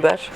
Haber?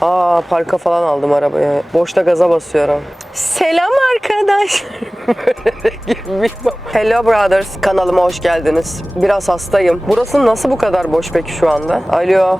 Aa parka falan aldım arabaya. Boşta gaza basıyorum. Selam arkadaş. Hello brothers. Kanalıma hoş geldiniz. Biraz hastayım. Burası nasıl bu kadar boş peki şu anda? Alo.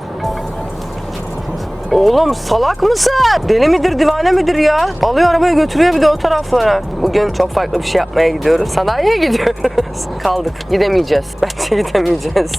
Oğlum salak mısın? Deli midir divane midir ya? Alıyor arabayı götürüyor bir de o taraflara. Bugün çok farklı bir şey yapmaya gidiyoruz. Sanayiye gidiyoruz. Kaldık. Gidemeyeceğiz. Bence gidemeyeceğiz.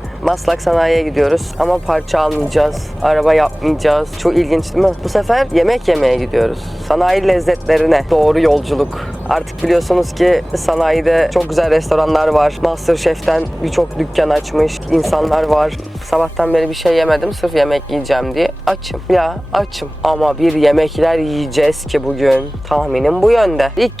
Maslak sanayiye gidiyoruz ama parça almayacağız, araba yapmayacağız. Çok ilginç değil mi? Bu sefer yemek yemeye gidiyoruz. Sanayi lezzetlerine doğru yolculuk. Artık biliyorsunuz ki sanayide çok güzel restoranlar var. Masterchef'ten birçok dükkan açmış insanlar var. Sabahtan beri bir şey yemedim sırf yemek yiyeceğim diye. Açım. Ya açım. Ama bir yemekler yiyeceğiz ki bugün. Tahminim bu yönde. İlk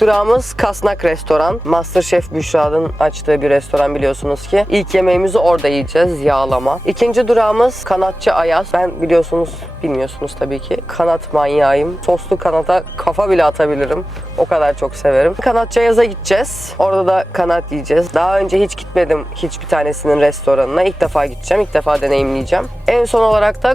durağımız Kasnak Restoran. Masterchef Büşra'nın açtığı bir restoran biliyorsunuz ki. İlk yemeğimizi orada yiyeceğiz. Yağlama. İkinci durağımız Kanatçı Ayaz. Ben biliyorsunuz, bilmiyorsunuz tabii ki. Kanat manyağıyım. Soslu kanata kafa bile atabilirim. O kadar çok severim. Kanatçı Ayaz'a gideceğiz. Orada da kanat yiyeceğiz. Daha önce hiç gitmedim hiçbir tanesinin restoranına. İlk defa gideceğim. İlk defa deneyimleyeceğim. En son olarak da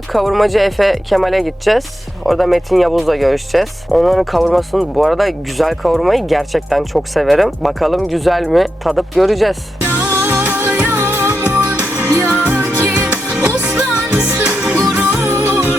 kavurmacı Efe Kemal'e gideceğiz. Orada Metin Yavuz'la görüşeceğiz. Onların kavurmasını bu arada güzel kavurmayı gerçekten çok severim. Bakalım güzel mi? Tadıp göreceğiz.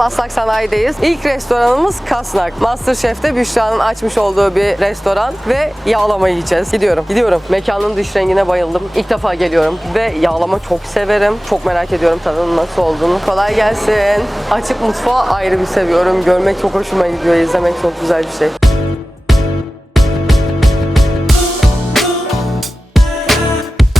Maslak Sanayi'deyiz. İlk restoranımız Kasnak. Masterchef'te Büşra'nın açmış olduğu bir restoran ve yağlama yiyeceğiz. Gidiyorum, gidiyorum. Mekanın dış rengine bayıldım. İlk defa geliyorum ve yağlama çok severim. Çok merak ediyorum tadının nasıl olduğunu. Kolay gelsin. Açık mutfağı ayrı bir seviyorum. Görmek çok hoşuma gidiyor. İzlemek çok güzel bir şey.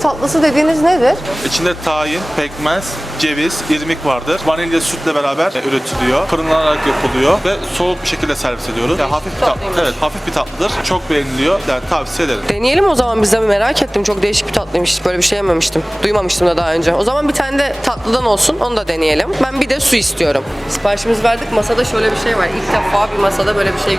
Tatlısı dediğiniz nedir? İçinde tahin, pekmez, ceviz, irmik vardır. Vanilya sütle beraber üretiliyor. Fırınlanarak yapılıyor ve soğuk bir şekilde servis ediyoruz. Yani hafif bir tatlı. Evet, hafif bir tatlıdır. Çok beğeniliyor. Yani tavsiye ederim. Deneyelim o zaman biz de merak ettim. Çok değişik bir tatlıymış. Böyle bir şey yememiştim. Duymamıştım da daha önce. O zaman bir tane de tatlıdan olsun. Onu da deneyelim. Ben bir de su istiyorum. Siparişimizi verdik. Masada şöyle bir şey var. İlk defa bir masada böyle bir şey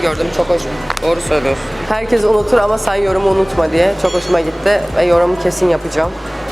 gördüm. Çok hoş. Doğru söylüyorsun. Herkes unutur ama sen yorumu unutma diye. Çok hoşuma gitti ve yorumu kesin yapacağım.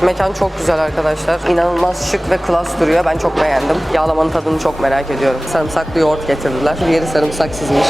Mekan çok güzel arkadaşlar. İnanılmaz şık ve klas duruyor. Ben çok beğendim. Yağlamanın tadını çok merak ediyorum. Sarımsaklı yoğurt getirdiler. Diğeri sarımsaksızmış.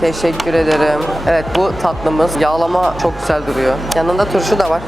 Teşekkür ederim. Evet bu tatlımız. Yağlama çok güzel duruyor. Yanında turşu da var.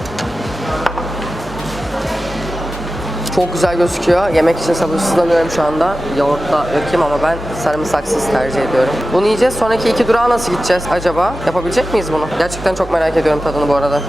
Çok güzel gözüküyor. Yemek için sabırsızlanıyorum şu anda. Yoğurtla dökeyim ama ben sarımsaksız tercih ediyorum. Bunu yiyeceğiz. Sonraki iki durağa nasıl gideceğiz acaba? Yapabilecek miyiz bunu? Gerçekten çok merak ediyorum tadını bu arada.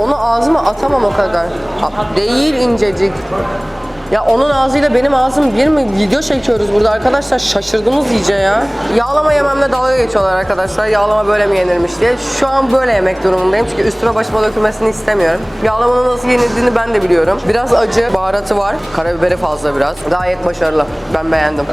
Onu ağzıma atamam o kadar. Değil incecik. Ya onun ağzıyla benim ağzım bir mi? Video çekiyoruz burada arkadaşlar. Şaşırdınız iyice ya. Yağlama yememle dalga geçiyorlar arkadaşlar. Yağlama böyle mi yenirmiş diye. Şu an böyle yemek durumundayım. Çünkü üstüme başıma dökülmesini istemiyorum. Yağlamanın nasıl yenildiğini ben de biliyorum. Biraz acı, baharatı var. Karabiberi fazla biraz. Gayet başarılı. Ben beğendim.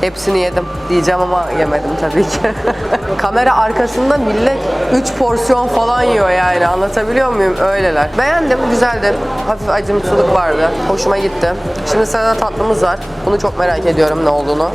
Hepsini yedim diyeceğim ama yemedim tabii ki. Kamera arkasında millet 3 porsiyon falan yiyor yani. Anlatabiliyor muyum? Öyleler. Beğendim, güzeldi. Hafif acımsılık vardı. Hoşuma gitti. Şimdi sırada tatlımız var. Bunu çok merak ediyorum ne olduğunu.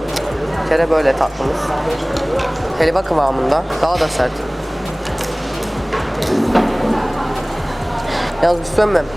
Bir kere böyle tatlımız. Helva kıvamında. Daha da sert. Yalnız bir şey söyleyeyim mi?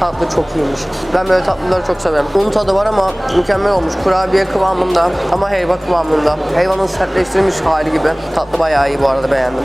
Tatlı çok iyiymiş. Ben böyle tatlıları çok severim. Un tadı var ama mükemmel olmuş. Kurabiye kıvamında ama helva kıvamında. Helvanın sertleştirilmiş hali gibi. Tatlı bayağı iyi bu arada beğendim.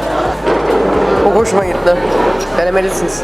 Çok hoşuma gitti. Denemelisiniz.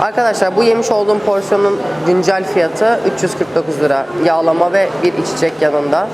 Arkadaşlar bu yemiş olduğum porsiyonun güncel fiyatı 349 lira. Yağlama ve bir içecek yanında.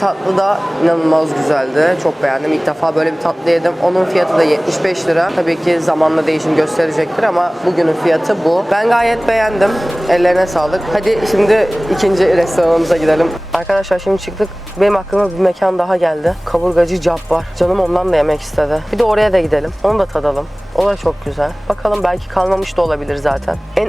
Tatlı da inanılmaz güzeldi. Çok beğendim. İlk defa böyle bir tatlı yedim. Onun fiyatı da 75 lira. Tabii ki zamanla değişim gösterecektir ama bugünün fiyatı bu. Ben gayet beğendim. Ellerine sağlık. Hadi şimdi ikinci restoranımıza gidelim. Arkadaşlar şimdi çıktık. Benim aklıma bir mekan daha geldi. Kaburgacı Cabbar. Canım ondan da yemek istedi. Bir de oraya da gidelim. Onu da tadalım. O da çok güzel. Bakalım belki kalmamış da olabilir zaten. En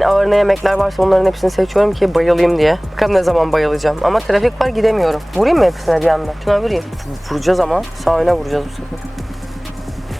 ağır ne yemekler varsa onların hepsini seçiyorum ki bayılayım diye. Bakalım ne zaman bayılacağım. Ama trafik var gidemiyorum. Vurayım mı hepsine bir anda? Şuna vurayım. Vuracağız ama. Sağ öne vuracağız bu sefer.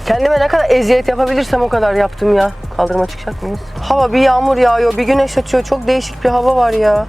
Kendime ne kadar eziyet yapabilirsem o kadar yaptım ya. Kaldırıma çıkacak mıyız? Hava bir yağmur yağıyor, bir güneş açıyor. Çok değişik bir hava var ya.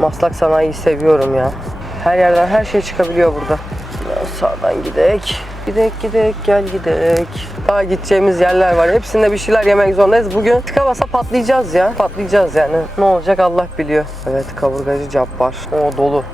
Maslak sanayiyi seviyorum ya. Her yerden her şey çıkabiliyor burada. Sağdan gidek. Gidek gidek gel gidek. Daha gideceğimiz yerler var. Hepsinde bir şeyler yemek zorundayız. Bugün tıka basa patlayacağız ya. Patlayacağız yani. Ne olacak Allah biliyor. Evet kaburgacı Cabbar. O dolu.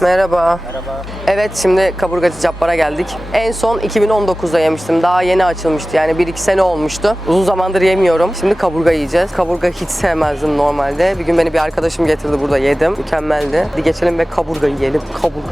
Merhaba. Merhaba. Evet şimdi kaburgacı Cabbar'a geldik. En son 2019'da yemiştim. Daha yeni açılmıştı yani 1-2 sene olmuştu. Uzun zamandır yemiyorum. Şimdi kaburga yiyeceğiz. Kaburga hiç sevmezdim normalde. Bir gün beni bir arkadaşım getirdi burada yedim. Mükemmeldi. Hadi geçelim ve kaburga yiyelim. Kaburga.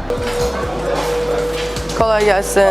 Kolay gelsin.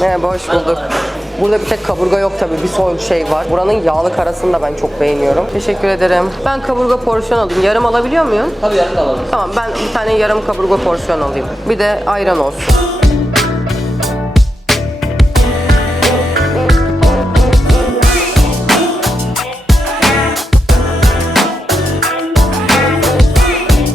Merhaba, hoş bulduk. Burada bir tek kaburga yok tabii. Bir son şey var. Buranın yağlı karasını da ben çok beğeniyorum. Teşekkür ederim. Ben kaburga porsiyon alayım. Yarım alabiliyor muyum? Tabii yarın da alalım. Tamam ben bir tane yarım kaburga porsiyon alayım. Bir de ayran olsun.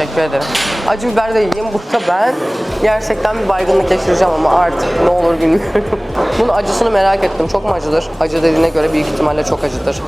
Teşekkür ederim. Acı biber de yiyeyim. Burada ben gerçekten bir baygınlık yaşayacağım ama artık ne olur bilmiyorum. Bunun acısını merak ettim. Çok mu acıdır? Acı dediğine göre büyük ihtimalle çok acıdır.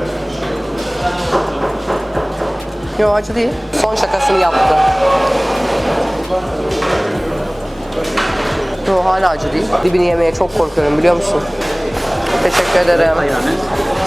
Yok acı değil. Son şakasını yaptı. Yok hala acı değil. Dibini yemeye çok korkuyorum biliyor musun? Teşekkür ederim.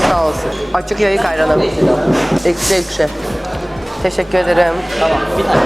Sağ olasın. Açık yayık ayranım. Ekşi ekşi. Teşekkür ederim. Tamam bir tane.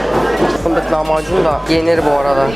Fındık lahmacun da yenir bu arada.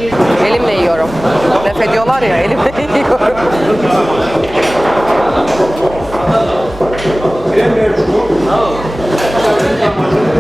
Elimle yiyorum. Laf ediyorlar ya elimle yiyorum.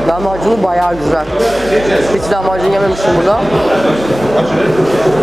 Lahmacunu bayağı güzel. Hiç lahmacun yememiştim burada.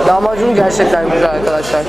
Lahmacunu gerçekten güzel arkadaşlar.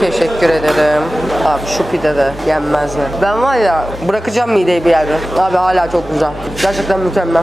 Teşekkür ederim. Abi şu pide de yenmez mi? Ben var ya bırakacağım mideyi bir yerde. Abi hala çok güzel. Gerçekten mükemmel.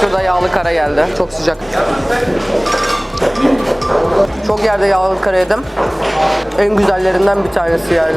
Turda yağlı kara geldi. Çok sıcak. Çok yerde yağlı kara yedim. En güzellerinden bir tanesi yani.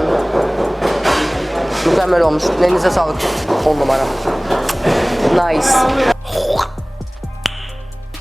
Mükemmel olmuş. Elinize sağlık. 10 numara. Nice.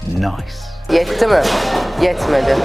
Nice. Yetti mi? Yetmedi.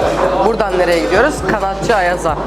Buradan nereye gidiyoruz? Kanatçı Ayaz'a.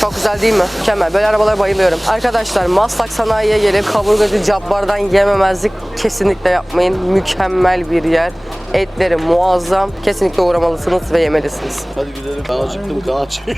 Çok güzel değil mi? Mükemmel. Böyle arabalara bayılıyorum. Arkadaşlar Maslak Sanayi'ye gelip kaburgacı Cabbar'dan yememezlik kesinlikle yapmayın. Mükemmel bir yer. Etleri muazzam. Kesinlikle uğramalısınız ve yemelisiniz. Hadi gidelim. Ben acıktım kan açıyor.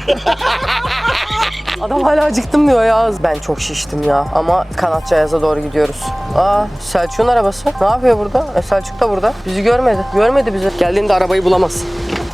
Adam hala acıktım diyor ya. Ben çok şiştim ya. Ama Kanatçı Ayaz'a doğru gidiyoruz. Aa Selçuk'un arabası. Ne yapıyor burada? E, Selçuk da burada. Bizi görmedi. Görmedi bizi. Geldiğinde arabayı bulamazsın.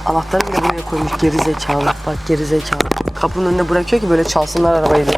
Anahtarı bile buraya koymuş geri zekalı. Bak geri zekalı. Kapının önüne bırakıyor ki böyle çalsınlar arabayı diye.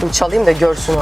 Şimdi çalayım da görsün o.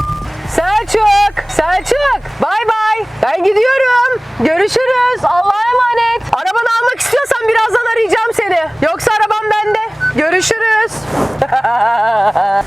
Selçuk! Selçuk! Bay bay! Ben gidiyorum. Görüşürüz. Allah'a emanet. Arabanı almak istiyorsan birazdan arayacağım seni. Yoksa arabam bende. Görüşürüz.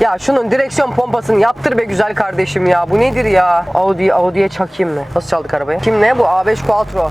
ya şunun direksiyon pompasını yaptır be güzel kardeşim ya. Bu nedir ya? Audi, Audi'ye çakayım mı? Nasıl çaldık arabayı? Kim ne bu? A5 Quattro.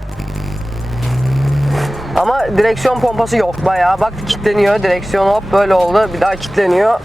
Ama direksiyon pompası yok. Bayağı bak kilitleniyor. Direksiyon hop böyle oldu. Bir daha kilitleniyor.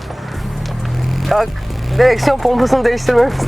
Bak direksiyon pompasını değiştirmemiz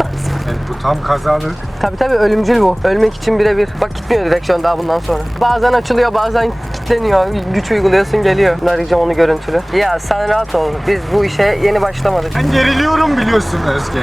lazım. Bu tam kazalık. Tabi tabi ölümcül bu. Ölmek için birebir. Bak gitmiyor direksiyon daha bundan sonra. Bazen açılıyor bazen kilitleniyor. Güç uyguluyorsun geliyor. Arayacağım onu görüntülü. Ya sen rahat ol. Biz bu işe yeni başlamadık. Ben geriliyorum biliyorsun Özge.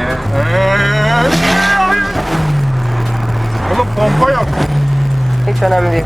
Oğlum pompa yok. Hiç önemli değil.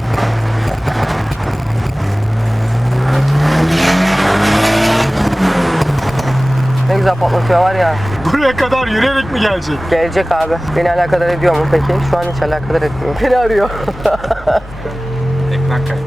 Ne güzel patlatıyor var ya. Buraya kadar yürüyerek mi gelecek? Gelecek abi. Beni alakadar ediyor mu peki? Şu an hiç alakadar etmiyor. Beni arıyor. Ekran kaydı.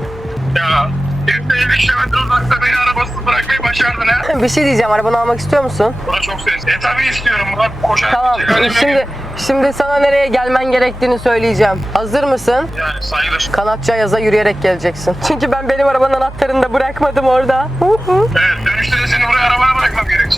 De 50 kilometre uzakta beni arabasız bırakmayı başardın ha. Bir şey diyeceğim. Arabanı almak istiyor musun? Buna çok sevdim. E tabii istiyorum. Murat koşarak Tamam. yok. Şimdi şimdi sana nereye gelmen gerektiğini söyleyeceğim. Hazır mısın? Yani saygılar. Kanatça yaza yürüyerek geleceksin. Çünkü ben benim arabanın anahtarını da bırakmadım orada. Evet dönüşte de seni buraya arabaya bırakmam gerekecek.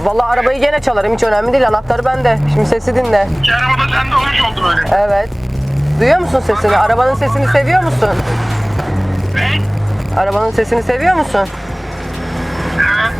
Vallahi arabayı gene çalarım hiç önemli değil. Anahtarı bende. Şimdi sesi dinle. İki araba da sende olmuş oldu böyle. Evet. Duyuyor musun sesini? Arabanın sesini seviyor musun? Ne? Arabanın sesini seviyor musun? Evet.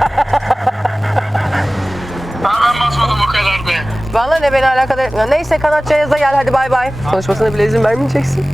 Daha ben basmadım o kadar be. Vallahi ne beni alakadar etmiyor. Neyse kanatça yaza gel hadi bay bay. Konuşmasına bile izin vermeyeceksin.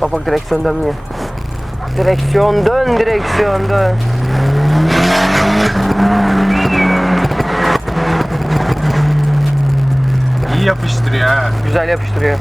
Bak bak direksiyon dönmüyor. Direksiyon dön, direksiyon dön. İyi yapıştırıyor ha. Güzel yapıştırıyor.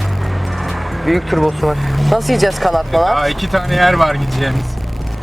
Büyük turbosu var. Nasıl yiyeceğiz kanatma lan? Daha iki tane yer var gideceğimiz.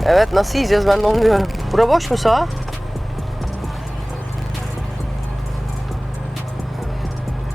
Evet nasıl yiyeceğiz ben de onu diyorum. Bura boş mu sağ?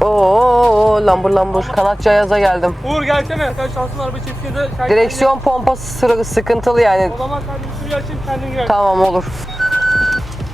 Oo lambur lambur. Kanatça yaza geldim. Uğur gelsene. Sen şansın araba çiftliğe de sen Direksiyon pompası sıra- sıkıntılı yani. O zaman sen bir suyu açayım kendin gel. Tamam olur.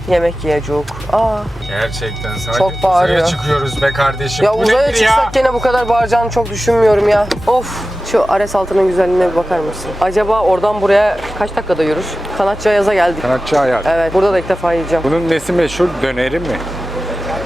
Yemek yiyecek. Aa. Gerçekten sadece Çok bağırıyor. uzaya çıkıyoruz be kardeşim. Ya Bu uzaya nedir çıksak gene bu kadar bağıracağını çok düşünmüyorum ya. Of. Şu Ares altının güzelliğine bir bakar mısın? Acaba oradan buraya kaç dakikada yürür? Kanatça yaza geldik. Kanatçı ayak. Evet burada da ilk defa yiyeceğim. Bunun nesi meşhur? Döneri mi?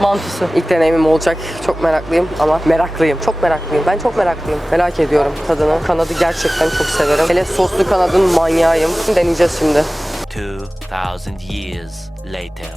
Mantısı. İlk deneyimim olacak. Çok meraklıyım ama meraklıyım. Çok meraklıyım. Ben çok meraklıyım. Merak ediyorum tadını. Kanadı gerçekten çok severim. Hele soslu kanadın manyağıyım. Deneyeceğiz şimdi. 2,000 years later.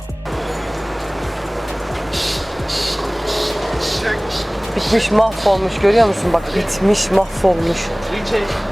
Bitmiş mahvolmuş görüyor musun? Bak bitmiş mahvolmuş.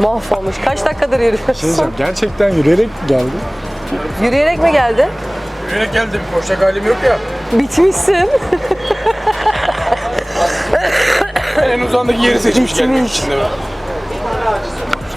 Mahvolmuş. Kaç dakikadır yürüyorsun? Gerçekten yürüyerek geldi. Yürüyerek mi geldin? Yürüyerek geldim. Koşacak halim yok ya. Bitmişsin. En uzandaki yeri seçmiş gelmek için de.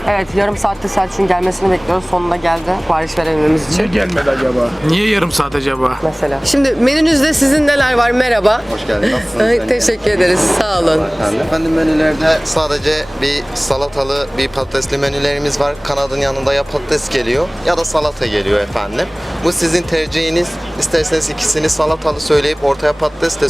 Evet yarım saatte Selçuk'un gelmesini bekliyoruz. Sonunda geldi. Sipariş verebilmemiz için. gelmedi acaba? Niye yarım saat acaba? Mesela. Şimdi menünüzde sizin neler var? Merhaba. Hoş geldin. Nasılsınız? Teşekkür ederiz. Sağ olun. Efendim, efendim menülerde sadece bir salatalı bir patatesli menülerimiz var. Kanadın yanında ya patates geliyor ya da salata geliyor efendim. Bu sizin tercihiniz. İsterseniz ikisini salatalı söyleyip ortaya patates de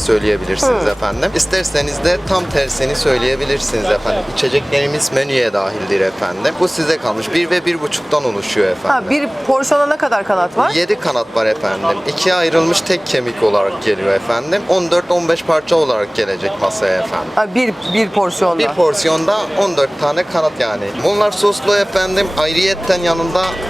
söyleyebilirsiniz efendim. İsterseniz de tam tersini söyleyebilirsiniz efendim. İçeceklerimiz menüye dahildir efendim. Bu size kalmış. Bir ve bir buçuktan oluşuyor efendim. Ha, bir porsiyona ne kadar kanat var? 7 kanat var efendim. İkiye ayrılmış tek kemik olarak geliyor efendim. 14-15 parça olarak gelecek masaya efendim. Ha, bir, bir porsiyonda. Bir porsiyonda 14 tane kanat yani. Bunlar soslu efendim. Ayrıyetten yanında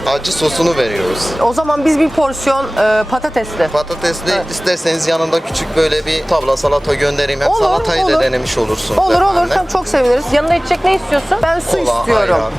acı sosunu veriyoruz. O zaman biz bir porsiyon e, patatesli. Patatesli isterseniz yanında küçük böyle bir tabla salata göndereyim. Hem Olur, salatayı olur. da denemiş olursunuz Olur efendim. olur tamam çok seviniriz. Yanında içecek ne istiyorsun? Ben su Kola, istiyorum. ayran.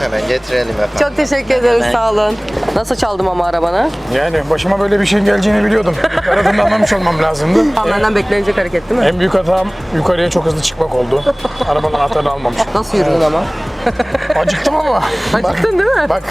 Hemen getirelim efendim. Çok teşekkür ederiz sağ olun. Nasıl çaldım ama arabanı? Yani başıma böyle bir şeyin geleceğini biliyordum. Aradığında anlamış olmam lazımdı. Tam benden beklenecek hareket değil mi? En büyük hatam yukarıya çok hızlı çıkmak oldu. Arabanın anahtarını almamışım. Nasıl yürüdün ama? Acıktım ama. Acıktın değil mi? Bak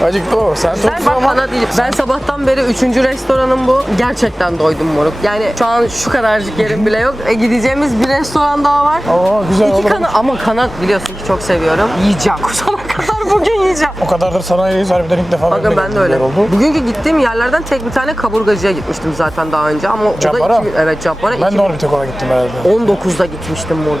acıktı o. Sen, toksun bak ama. bana değil. Ben sabahtan beri üçüncü restoranım bu. Gerçekten doydum moruk. Yani şu an şu kadarcık yerim bile yok. E gideceğimiz bir restoran daha var. Aa, güzel İki olur. kanat ama kanat biliyorsun ki çok seviyorum. Yiyeceğim. Kusana kadar bugün yiyeceğim. O kadardır sanayiyiz harbiden ilk defa Bakın ben de öyle. oldu. Bugünkü gittiğim yerlerden tek bir tane kaburgacıya gitmiştim zaten daha önce ama o da 2000, evet Cabbar'a Ben de bir tek ona gittim herhalde. 2019'da gitmiştim moruk.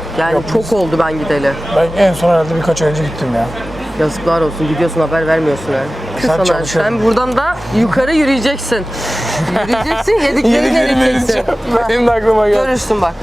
Yani Yok, çok biz- oldu ben gideli. Ben en son herhalde birkaç ay önce gittim ya. Yazıklar olsun gidiyorsun haber vermiyorsun. Kız Sen sana, çalışıyorsun. sen buradan da yukarı yürüyeceksin. yürüyeceksin yediklerini eriteceksin. Benim de aklıma geldi. Görürsün bak.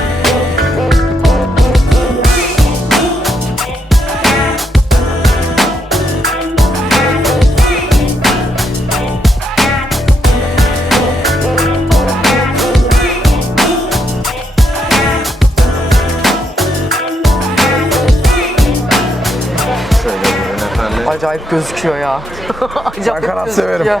Acayip gözüküyor ya. Acayip Ben kanat gözüküyor. severim.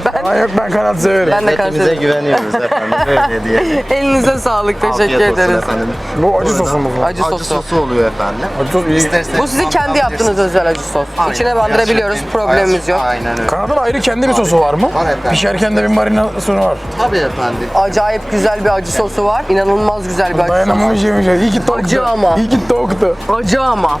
Ama yok ben kanat severim. Ben de Lezzetimize kanser. güveniyoruz efendim. Öyle diye. Elinize sağlık. Teşekkür Afiyet olsun ederiz. efendim. Bu acı sosumuz mu? Acı Acı sosu. sosu oluyor efendim. Acı sos iyi. İsterseniz Bu sizin kendi yaptığınız özel acı sos. Aynen. İçine bandırabiliyoruz. Gerçekten Problemimiz yok. Aynen öyle. Kanadın ayrı kendi bir sosu var mı? Var efendim. Pişerken de bir marinasyonu var. Tabii efendim. Acayip güzel bir acı sosu var. İnanılmaz güzel bir acı sosu. Dayanamamış yemeyeceğiz. İyi ki toktu. Acı ama. İyi ki toktu. Acı ama.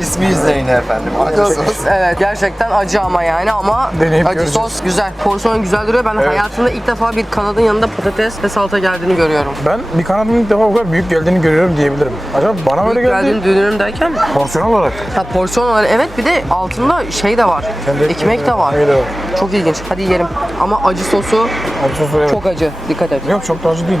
İsmi izleyin efendim. Acı sos. Evet gerçekten acı ama yani ama Deneyip acı göreceğiz. sos güzel. Porsiyon güzel duruyor. Ben hayatımda ilk defa bir kanadın yanında patates ve salata geldiğini görüyorum. Ben bir kanadın ilk defa bu kadar büyük geldiğini görüyorum diyebilirim. Acaba bana böyle Büyük geldi. geldiğini dönüyorum derken Porsiyon olarak. ha, porsiyon olarak evet bir de altında şey de var. Kendi Ekmek de var. ekmeği de var. Çok ilginç. Hadi yiyelim. Ama acı sosu Acı sosu evet. çok acı. Dikkat et. Yok çok da acı değil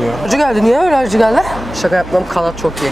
ya. Acı geldi. Niye öyle acı geldi? Şaka yapmam. Kanat çok iyi.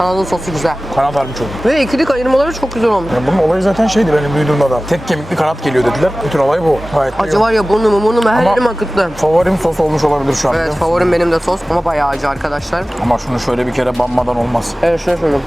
Kanadın sosu güzel. Kanat harbi çok. iyi. Ve ikilik ayırmaları çok güzel olmuş. Yani bunun olayı zaten şeydi benim duyduğumda da. Tek kemikli kanat geliyor dediler. Bütün olay bu. Gayet de Acı yok. var ya burnumu burnumu her Ama- yerim akıttı. Favorim sos olmuş olabilir şu an. Evet musun? favorim benim de sos ama bayağı acı arkadaşlar. Ama şunu şöyle bir kere banmadan olmaz. Evet şunu şunu.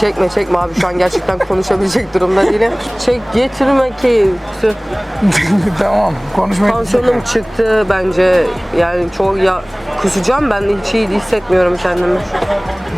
Çekme çekme abi şu an gerçekten konuşabilecek durumda değilim. Çek getirme ki. tamam. Konuşmayı Tansiyonum çıktı bence. Yani çok ya kusacağım ben hiç iyi hissetmiyorum kendimi.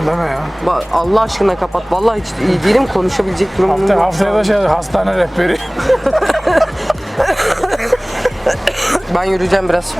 Deme ya. Ba- Allah aşkına kapat. Vallahi hiç iyi değilim konuşabilecek durumum Hafta, yok. haftaya da şey hastane rehberi. Ben yürüyeceğim biraz.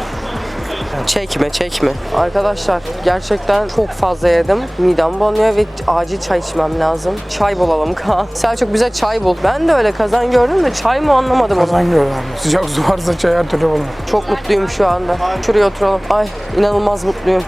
Çekme çekme. Arkadaşlar gerçekten çok fazla yedim. Midem bulanıyor ve acil çay içmem lazım. Çay bulalım Kaan. Selçuk bize çay bul. Ben de öyle kazan gördüm de çay mı anlamadım onu. Kazan gördüm. Sıcak su varsa çay her türlü bulunur. Çok mutluyum şu anda. Şuraya oturalım. Ay inanılmaz mutluyum.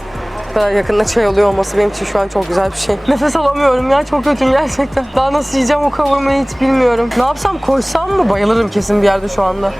Bu kadar yakında çay oluyor olması benim için şu an çok güzel bir şey. Nefes alamıyorum ya çok kötüyüm gerçekten. Daha nasıl yiyeceğim o kavurmayı hiç bilmiyorum. Ne yapsam koysam mı? Bayılırım kesin bir yerde şu anda.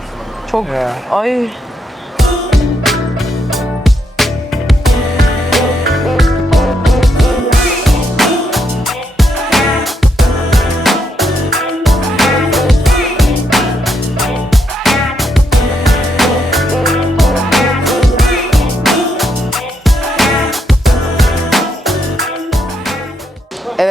Çok Ya. ay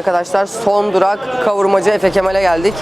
arkadaşlar son durak kavurmacı Efe Kemal'e geldik.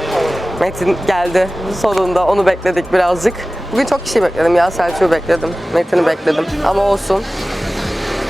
Metin geldi sonunda onu bekledik birazcık. Bugün çok kişi bekledim ya Selçuk'u bekledim. Metin'i bekledim ama olsun.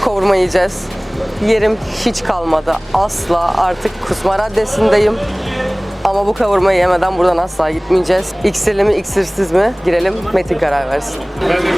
Kavurma yiyeceğiz. Yerim hiç kalmadı. Asla artık kusma raddesindeyim. Ama bu kavurmayı yemeden buradan asla gitmeyeceğiz. İksirli mi iksirsiz mi? Girelim Metin karar versin.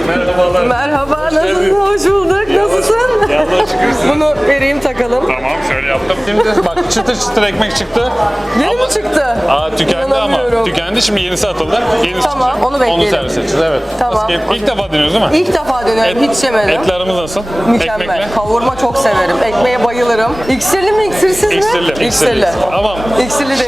Merhabalar. Merhaba nasılsın? Hoş bulduk. Nasılsın? Yallah. Bunu vereyim takalım. Tamam şöyle yaptım. Şimdi bak çıtır çıtır ekmek çıktı. Yeni mi çıktı? Aa tükendi ama. Tükendi şimdi yenisi atıldı. Yenisi Tamam, çıkacak. onu bekleyelim. Onu servis edeceğiz evet. Tamam, Nasıl İlk defa deniyoruz değil mi? İlk defa dönüyorum. hiç yemedim. Etlerimiz nasıl? Mükemmel. Ekmekle. Kavurma çok severim. Ekmeğe bayılırım. İksirli mi iksirsiz mi? İksirli. İksirli. Ama İksirli şey,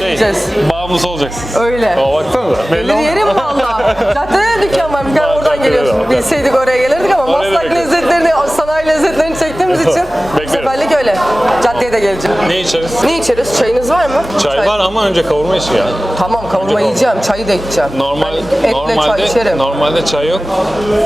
deneyeceğiz. Bağımlısı olacaksınız. Öyle. Aa baksanıza. Belli Gelir olmuyor. yerim valla. Caddede dükkan var. Bir tane geliyorsun. var. Bilseydik oraya gelirdik ama Oraya da Maslak bekleriz. lezzetlerini, sanayi lezzetlerini çektiğimiz için bu seferlik öyle. Caddeye de geleceğim. Ne içeriz? Ne içeriz? Çayınız var mı? Çay, var ama önce kavurma işi ya. Tamam kavurma yiyeceğim. Çayı da içeceğim. Normal Ben etle normalde çay içerim. normalde çay yok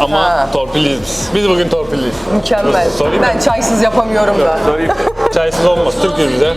ama Ha. torpilliyiz biz. Biz bugün torpilliyiz. Mükemmel. Sorayım mı? Ben çaysız yapamıyorum da. Sorayım. Çaysız olmaz. Türk'üz bize.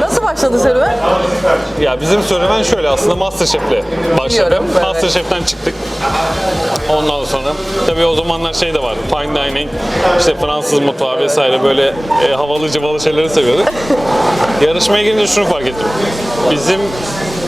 Nasıl başladı serüven? Ya bizim serüven şöyle aslında Masterchef'le başladı. Biliyorum, evet. Masterchef'ten çıktık. Ondan sonra tabii o zamanlar şey de var. Fine dining, işte Fransız mutfağı vesaire böyle e, havalı cıvalı şeyleri seviyorduk. Yarışmaya girince şunu fark ettim. Bizim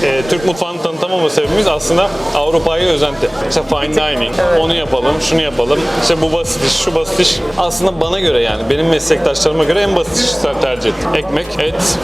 e, Türk mutfağını tanıtamama sebebimiz aslında Avrupa'ya özenti. İşte fine dining, onu yapalım, şunu yapalım. İşte bu basit iş, şu basit iş. Aslında bana göre yani benim meslektaşlarıma göre en basit işler tercih ettim. Ekmek, et,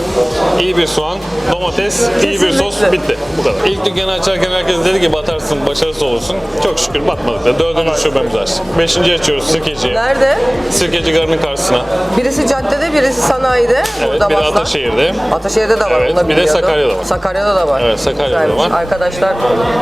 iyi bir soğan, domates, iyi bir sos, bitti. Bu kadar. İlk dükkanı açarken herkes dedi ki batarsın, başarısız olursun. Çok şükür batmadık da. Dördüncü şubemizi açtık. Beşinci açıyoruz Sirkeci'ye. Nerede? Sirkeci Garı'nın karşısına. Birisi caddede, birisi sanayide. Evet, Burada bir de Maslak. Ataşehir'de. Ataşehir'de de var. Evet, bir de. Sakarya'da var. Sakarya'da da var. Evet, Sakarya'da Güzelmiş. var. Arkadaşlar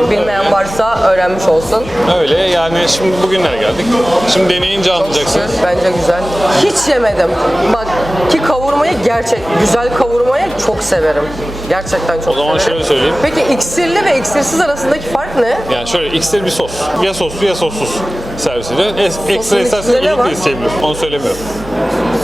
bilmeyen varsa öğrenmiş olsun. Öyle yani şimdi bugünlere geldik. Şimdi deneyince anlayacaksınız. Şükür, Bence güzel. Hiç yemedim. Bak ki kavurmayı gerçek, güzel kavurmayı çok severim. Gerçekten çok O zaman severim. şöyle söyleyeyim. Peki iksirli ve iksirsiz arasındaki fark ne? Yani şöyle iksir bir sos. Ya soslu ya sossuz servis ediyor. Es- Ekstra istersen ne var? iyilik de isteyebiliyorsun. Onu söylemiyorum.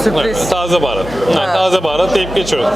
Sürpriz. Evet, taze baharat. Yani taze baharat deyip geçiyoruz.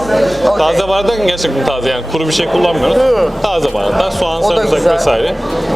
Taze baharat derken gerçekten taze yani kuru bir şey kullanmıyoruz. Taze baharat. Salata, soğan, sarımsak güzel. vesaire.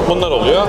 Bunlar oluyor.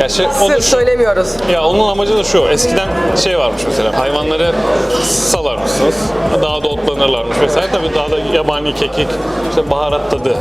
Ya şey, o da Sırf şu, söylemiyoruz. ya onun amacı da şu. Eskiden şey varmış mesela. Hayvanları salarmışsınız. Daha da otlanırlarmış vesaire. Tabii daha da yabani kekik, işte baharat tadı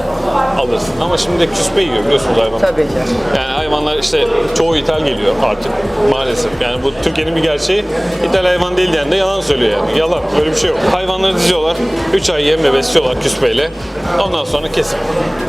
alırsın. Ama şimdi küspe yiyor biliyorsunuz hayvan. Tabii ki. Yani hayvanlar işte çoğu ithal geliyor artık maalesef. Yani bu Türkiye'nin bir gerçeği. İthal hayvan değil diyen de yalan söylüyor yani. Yalan. Böyle bir şey yok. Hayvanları diziyorlar. 3 ay yem ve besliyorlar küspeyle. Ondan sonra kesip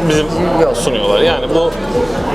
bizim Yok. Sunuyorlar. Yani bu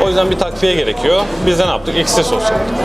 o yüzden bir takviye gerekiyor. Biz de ne yaptık? Ekstra sos yaptık.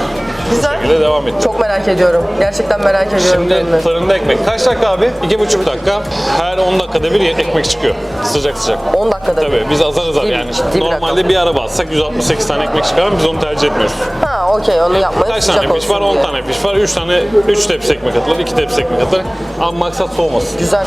Güzel. şekilde devam ettik. Çok merak ediyorum. Gerçekten merak ediyorum. Şimdi fırında ekmek. Kaç dakika abi? 2,5 dakika. Her 10 dakikada bir ekmek çıkıyor. Sıcak sıcak. 10 dakikada. bir. Tabii biz azar azar yani. ciddi bir Normalde rakam. bir araba atsak 168 tane ekmek çıkar ama biz onu tercih etmiyoruz. Ha okey onu yapmayı Kaç tane piş var? 10 diye. tane piş var. 3 tane 3 tepsi ekmek atılır, 2 tepsi ekmek atılır. Ama maksat soğumasın. Güzel.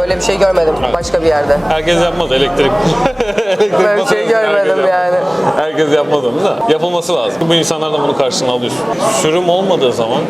Böyle bir şey görmedim başka bir yerde. Herkes yapmaz elektrik. elektrik Böyle bir şey herkes görmedim yapmaz. yani. Herkes yapmaz onu da. Yapılması lazım. Bu insanlar da bunu karşılığını alıyorsun. Sürüm olmadığı zaman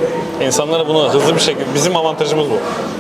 insanlara bunu hızlı bir şekilde bizim avantajımız bu.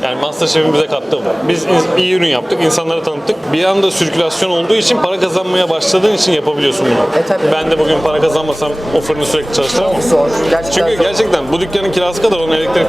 Yani Masterchef'in bize kattığı bu. Biz in- iyi ürün yaptık, insanlara tanıttık. Bir anda sirkülasyon olduğu için para kazanmaya başladığın için yapabiliyorsun bunu. E, tabii. Ben de bugün para kazanmasam o fırını sürekli çalıştıramam. Çok zor. Gerçekten Çünkü zor. gerçekten bu dükkanın kirası kadar onun elektrik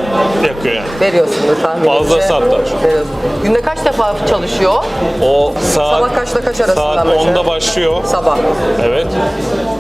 yakıyor yani. Veriyorsundur tahminimce. Fazla saatler. Veriyorsun. Günde kaç defa çalışıyor? O saat Sabah kaçla kaç arasında saat mesela? 10'da başlıyor. Sabah. Evet.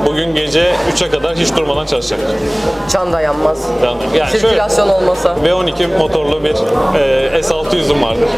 Bugün gece 3'e kadar hiç durmadan çalışacak. Can dayanmaz. Yani, yani şöyle Sirkülasyon olmasa. V12 motorlu bir e, S600'üm vardır.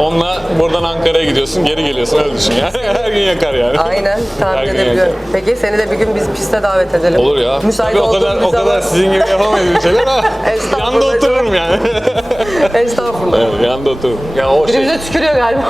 Onunla buradan Ankara'ya gidiyorsun, geri geliyorsun öyle düşün yani. Her gün yakar yani. Aynen tahmin edebiliyorum. Peki seni de bir gün biz piste davet edelim. Olur ya. Müsait Tabii o kadar o kadar zaman. sizin gibi yapamayız bir şeyler ama yanında otururum yani. Estağfurullah. evet, yanında otururum. Ya o şey Birimize tükürüyor galiba.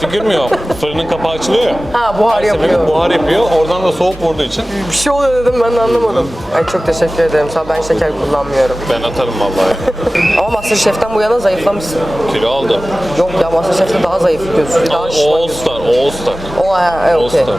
tükürmüyor. Fırının kapağı açılıyor ya. ha buhar Her yapıyor. Buhar yapıyor. Oradan da soğuk vurduğu için Bir şey oluyor dedim ben de anlamadım. Ay çok teşekkür ederim. Sağ ol, ben şeker kullanmıyorum. ben atarım vallahi. Ama Masterchef'ten bu yana zayıflamışsın. Kilo aldı. Yok ya Masterchef'te daha zayıf gözüküyor. Daha All şişman All gözüküyor. Star, All Star. O ha, evet, All okey. Star.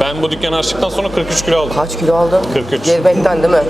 Ben bu dükkanı açtıktan sonra 43 kilo aldım. Kaç kilo aldın? 43. Yemekten değil mi?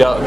Ya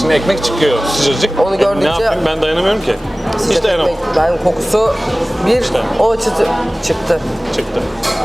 şimdi ekmek çıkıyor sıcacık. Onu gördükçe- Ne yapayım ben dayanamıyorum ki. Hiç dayanamam. Ben kokusu bir o çıtı çıktı. Çıktı.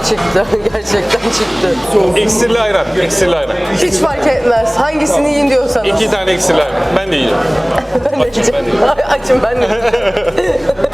Çıktı. Gerçekten çıktı. İksirli ayran, iksirli ayran. Hiç fark etmez. Hangisini yiyin diyorsanız. İki tane iksirli ayran. Ben de yiyeceğim. ben de açım, yiyeceğim. Açım ben de.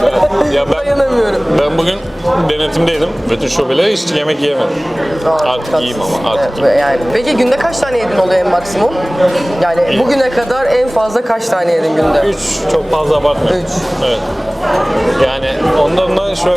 Ya ben, Dayanamıyorum. ben bugün denetimdeydim. Bütün şubeleri hiç yemek yiyemedim. Artık tatsız. yiyeyim ama artık Evet, yani. Peki günde kaç tane yedin oluyor en maksimum? Yani bugüne kadar en fazla kaç tane yedin günde? Üç çok fazla abartmıyorum. Üç. Evet. Yani ondan da şu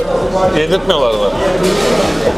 yedirtmiyorlar da.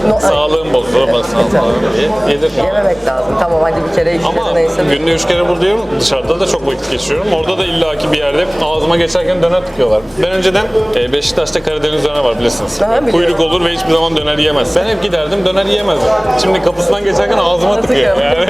No, Sağlığım bozulmasın falan diye yedirtmiyorlar. Yememek lazım. Tamam hadi bir kere iki Ama kere neyse. günde üç kere buradayım. Dışarıda da çok vakit geçiriyorum. Orada da illaki bir yerde ağzıma geçerken döner tıkıyorlar. Ben önceden e, Beşiktaş'ta Karadeniz döner var bilirsiniz. Ha, biliyorum. Kuyruk olur ve hiçbir zaman döner yiyemez. Ben hep giderdim döner yiyemezdim. Şimdi kapısından geçerken ağzıma tıkıyor. Yani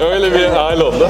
öyle bir hal oldu.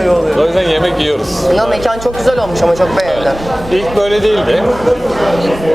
Öyle oluyor. O yüzden yemek yiyoruz. İnan mekan çok güzel olmuş ama çok beğendim. İlk böyle değildi.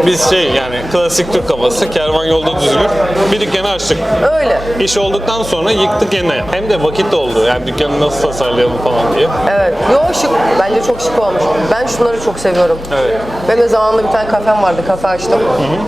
Biz şey yani klasik Türk kafası kervan yolda düzülür. Bir dükkanı açtık. Öyle. İş olduktan sonra yıktık yeniden. Hem de vakit oldu. Yani dükkanı nasıl tasarlayalım falan diye. Evet. Yo şık. Bence çok şık olmuş. Ben şunları çok seviyorum. Evet. Benim de zamanında bir tane kafem vardı. Kafe açtım.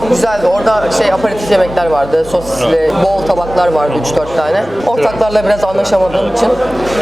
Güzeldi. Orada şey aperatif yemekler vardı. Sosisli, bol tabaklar vardı 3-4 tane. Ortaklarla biraz anlaşamadığım için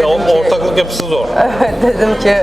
Ya, ortaklık yapısı zor. evet, dedim ki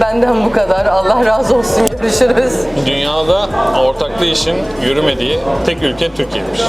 benden bu kadar. Allah razı olsun. Görüşürüz. Dünyada ortaklı işin yürümediği tek ülke Türkiye'ymiş.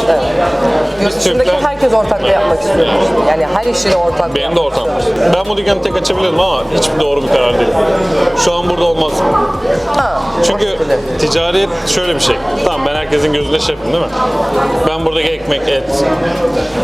Yurt dışındaki Türkler- herkes ortaklığı yapmak istiyor. Yani her işini ortaklığı Benim de ortam var. Ben bu dükkanı tek açabilirdim ama hiç doğru bir karar değil. Şu an burada olmaz. Ha, Çünkü bile. ticaret şöyle bir şey. Tamam ben herkesin gözünde şefim değil mi? Ben buradaki ekmek, et,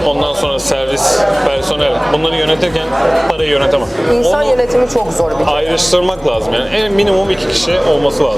ondan sonra servis, personel bunları yönetirken parayı yönetemem. İnsan Onu yönetimi çok zor bir ayrıştırmak lazım. Yani en minimum iki kişi olması lazım.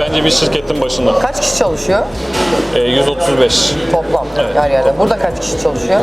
Bence bir şirketin başında. Kaç kişi çalışıyor E, 135. toplam Evet, her yerde? Burada kaç kişi çalışıyor?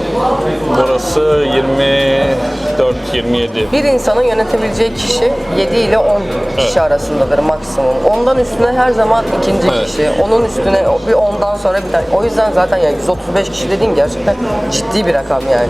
Burası 24 27. Bir insanın yönetebileceği kişi 7 ile 10 kişi arasındadır maksimum. Ondan üstüne her zaman ikinci Evet. kişi. Onun üstüne bir ondan sonra bir tane. O yüzden zaten yani 135 kişi dediğin gerçekten ciddi bir rakam yani.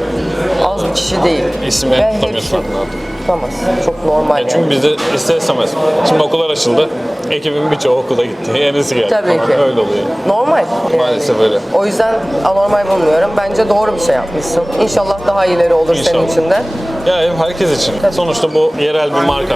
Az bir kişi değil. Ve İsimlerini hepsi- tutamıyorsun. Tutamaz. Çok normal yani. Çünkü bizde ister istemez. Şimdi okullar açıldı. Ekibin birçoğu okula gitti. Yenisi geldi. Tabii falan. ki. Öyle oluyor. Normal. Yani. Maalesef öyle. O yüzden anormal bulmuyorum. Bence doğru bir şey yapmışsın. İnşallah daha iyileri olur senin İnşallah. için de. Ya hem herkes için. Sonuçta bu yerel bir marka.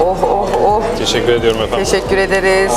Oh oh oh. Teşekkür ediyorum efendim. Teşekkür ederiz.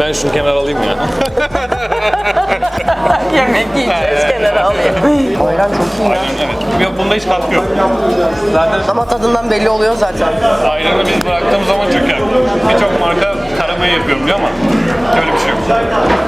Ben şunu kenara alayım ya. Yemek yiyeceğiz. Kenara alayım. Ayran çok iyi ya. evet. Yok bunda hiç katkı yok. Zaten Ama tadından belli oluyor zaten. ayranı biz bıraktığımız zaman çöker. Birçok marka karamaya yapıyorum diyor ama öyle bir şey yok.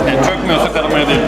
Yani çökmüyorsa karamaya değil.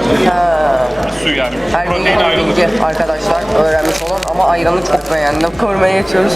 Su yani. Her Protein bilgi ayrılır. bilgi arkadaşlar öğrenmiş olan ama ayranı çok beğendim. Kavurmaya geçiyoruz.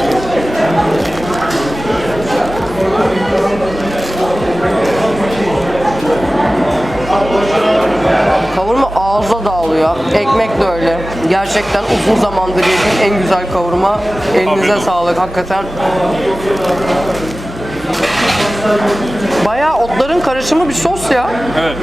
Kavurma ağızda dağılıyor. Ekmek de öyle. Gerçekten uzun zamandır yediğim en güzel kavurma. Elinize olsun. sağlık hakikaten. Bayağı otların karışımı bir sos ya. Evet.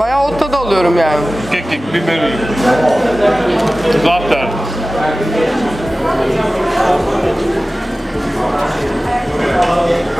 Bayağı ot tadı alıyorum yani. Kekik, biberi. Zafer.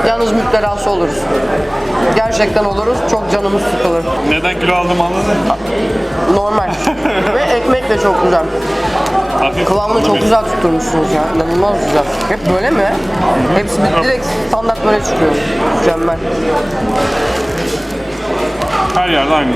Yalnız müptelası oluruz. Gerçekten oluruz. Çok canımız sıkılır. Neden kilo aldım anladın? Normal. Ve ekmek de çok güzel. Hafif Kıvamını çok güzel tutturmuşsunuz ya. İnanılmaz güzel. Hep böyle mi? Hepsi bir- direkt standart böyle çıkıyor. Mükemmel. Her yerde aynı.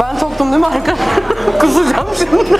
Ben soktum değil mi arka? Kusacağım şimdi.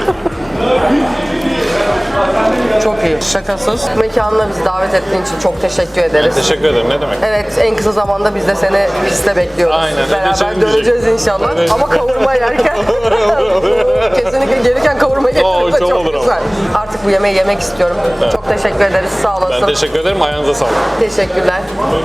Çok iyi. Şakasız. Mekanına bizi davet ettiğin için çok teşekkür ederiz. Teşekkür ederim. Ne demek? Evet en kısa zamanda biz de seni piste bekliyoruz. Aynen, Beraber ödeşelim döneceğiz inşallah. Ödeşelim. Ama kavurma yerken. Kesinlikle gelirken kavurma Oo, getirmek de çok çok, olur ama. güzel. Artık bu yemeği yemek istiyorum. Çok teşekkür ederiz. Sağ olasın. Ben teşekkür ederim. Ayağınıza sağlık. Teşekkürler.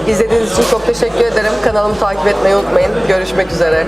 İzlediğiniz için çok teşekkür ederim. Kanalımı takip etmeyi unutmayın. Görüşmek üzere.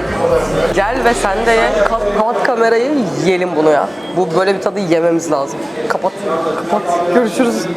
Gel ve sen de ye. Kapat kamerayı yiyelim bunu ya. Bu böyle bir tadı yememiz lazım. Kapat. Kapat. Görüşürüz.